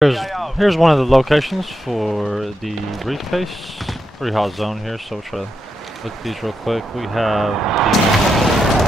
Here's, here's one of the locations for the briefcase. Pretty hot zone here, so we'll try to look at these real quick. We have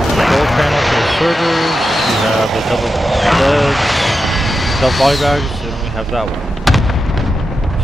the control panel for the servers, we have the double beds, double body bags, and we have that one.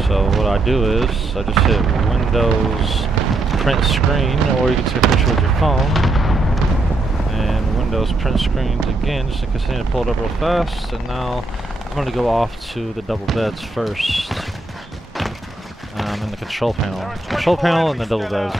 So what I do is, I just hit Windows print screen, or you can take a picture with your phone. And Windows print screens again, just to continue to pull it up real fast. And now I'm to go off to the double beds first. Um, and the control panel. Control panel and the double beds.